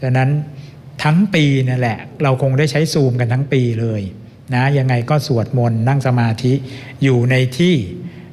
ฉะนั้นทั้งปีนั่นแหละ เราคงได้ใช้ซูมกันทั้งปีเลยนะยังไงก็สวดมนต์นั่งสมาธิอยู่ในที่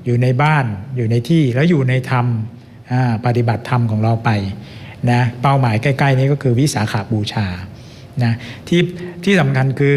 อยู่ในบ้านอยู่ในที่แล้วอยู่ในธรรมปฏิบัติธรรมของเราไปนะเป้าหมายใกล้ ๆ นี้ก็คือวิสาขาบูชานะที่ที่สำคัญคือ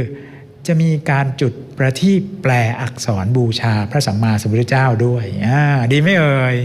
จะมีการจุดประทีปแปลอักษรบูชาพระสัมมาสัมพุทธเจ้าด้วยอ่าดีไหมเอ่ย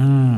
อืม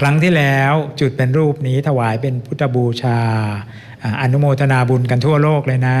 ครั้งที่แล้วจุดเป็นรูปนี้ถวายเป็นพุทธบูชาอนุโมทนาบุญกันทั่วโลกเลยนะ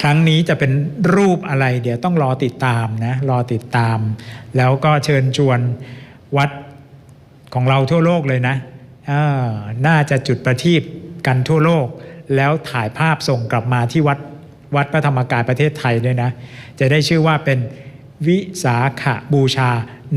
ครั้งนี้จะเป็นรูปอะไร เดี๋ยวต้องรอติดตามนะรอติดตาม แล้วก็เชิญชวนวัดของเราทั่วโลกเลยนะน่าจะจุดประทีปกันทั่วโลก แล้วถ่ายภาพส่งกลับมาที่วัดวัดพระธรรมกายประเทศไทยด้วยนะ จะได้ชื่อว่าเป็นวิสาขบูชา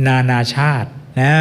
นานาชาติ นะ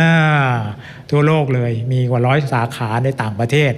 ทั่วโลกเลยมีกว่าร้อยสาขาในต่างประเทศ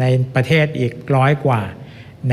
ในประเทศอีกร้อยกว่า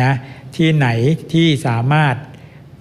นะที่ไหนที่สามารถ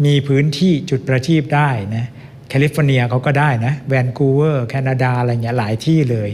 มีพื้นที่จุดประทีปได้นะแคลิฟอร์เนียเขาก็ได้นะแวนคูเวอร์แคนาดาอะไรเงี้ยหลายที่เลย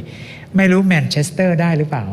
ไม่รู้แมนเชสเตอร์ได้หรือเปล่า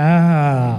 อ่า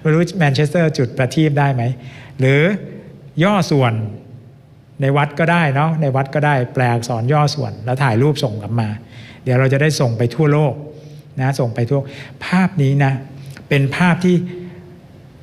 ไม่รู้แมนเชสเตอร์จุดประทีปได้ไหม หรือย่อส่วน ในวัดก็ได้เนาะในวัดก็ได้แปลอักษรย่อส่วน แล้วถ่ายรูปส่งกลับมา เดี๋ยวเราจะได้ส่งไปทั่วโลกนะส่งไปทั่วภาพนี้นะเป็นภาพที่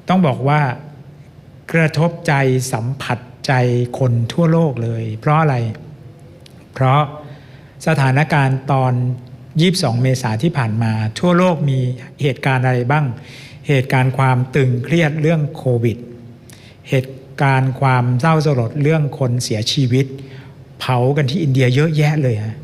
ต้องบอกว่ากระทบใจสัมผัสใจคนทั่วโลกเลย เพราะอะไร เพราะสถานการณ์ตอน 22 เมษาที่ผ่านมา ทั่วโลกมีเหตุการณ์อะไรบ้าง เหตุการณ์ความตึงเครียดเรื่องโควิด เหตุ การณ์ความเศร้าสลดเรื่องคนเสียชีวิต เผากันที่อินเดียเยอะแยะเลยฮะ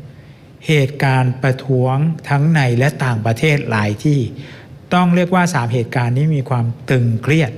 เหตุการณ์ประท้วงทั้งในและต่างประเทศหลายที่ ต้องเรียกว่าสามเหตุการณ์นี้มีความตึงเครียด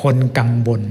คนกังวล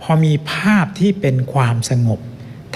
พอมีภาพที่เป็นความสงบ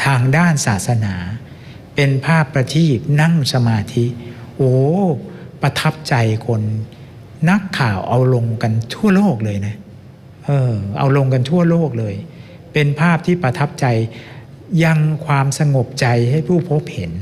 ทางด้านศาสนา เป็นภาพประทีปนั่งสมาธิ โอ้ประทับใจคน นักข่าวเอาลงกันทั่วโลกเลยนะ เออเอาลงกันทั่วโลกเลย เป็นภาพที่ประทับใจยังความสงบใจให้ผู้พบเห็น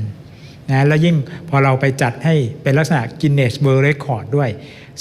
นะแล้วยิ่งพอเราไปจัดให้เป็นลักษณะกินเนสเบอร์เรคคอร์ดด้วย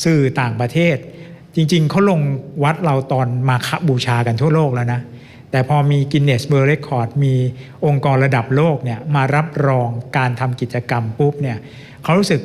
สื่อต่างประเทศ จริง ๆเขาลงวัดเราตอนมาคบูชากันทั่วโลกแล้วนะ แต่พอมีกินเนสเบอร์เรคคอร์ดมีองค์กรระดับโลกเนี่ยมารับรองการทำกิจกรรมปุ๊บเนี่ยเขารู้สึก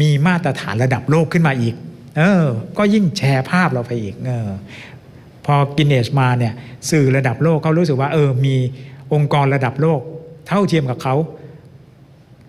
มีมาตรฐานระดับโลกขึ้นมาอีกเออก็ยิ่งแชร์ภาพเราไปอีกเออ พอกินเนสมาเนี่ยสื่อระดับโลกเขารู้สึกว่าเออมีองค์กรระดับโลก เท่าเทียมกับเขา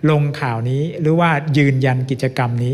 ลงข่าวนี้หรือว่ายืนยันกิจกรรมนี้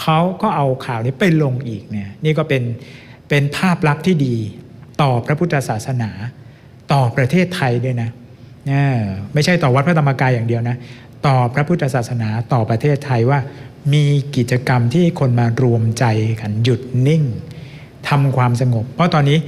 เขาก็เอาข่าวนี้ไปลงอีกเนี่ยนี่ก็เป็นเป็นภาพลักษณ์ที่ดีต่อพระพุทธศาสนา ต่อประเทศไทยด้วยนะไม่ใช่ต่อวัดพระธรรมกายอย่างเดียวนะ ต่อพระพุทธศาสนาต่อประเทศไทยว่า มีกิจกรรมที่คนมารวมใจกันหยุดนิ่งทำความสงบ เพราะตอนนี้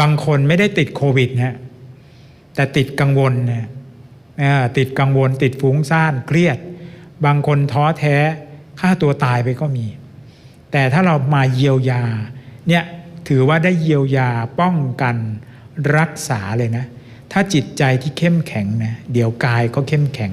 บางคนไม่ได้ติดโควิดนะแต่ติดกังวลนะติดกังวล ติดฟุ้งซ่านเครียด บางคนท้อแท้ฆ่าตัวตายไปก็มี แต่ถ้าเรามาเยียวยาเนี่ยถือว่าได้เยียวยาป้องกันรักษาเลยนะ ถ้าจิตใจที่เข้มแข็งนะเดี๋ยวกายก็เข้มแข็ง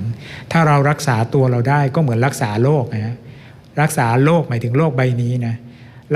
ถ้าเรารักษาตัวเราได้ก็เหมือนรักษาโรคนะรักษาโรคหมายถึงโรคใบนี้นะ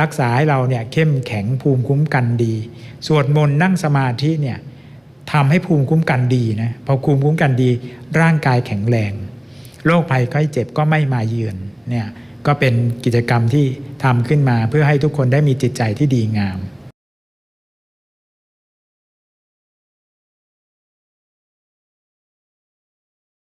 รักษาให้เราเนี่ยเข้มแข็งภูมิคุ้มกันดี สวดมนต์นั่งสมาธิเนี่ยทำให้ภูมิคุ้มกันดีนะพอภูมิคุ้มกันดี ร่างกายแข็งแรงโรคภัยไข้เจ็บก็ไม่มาเยือนเนี่ยก็เป็นกิจกรรมที่ทำขึ้นมาเพื่อให้ทุกคนได้มีจิตใจที่ดีงาม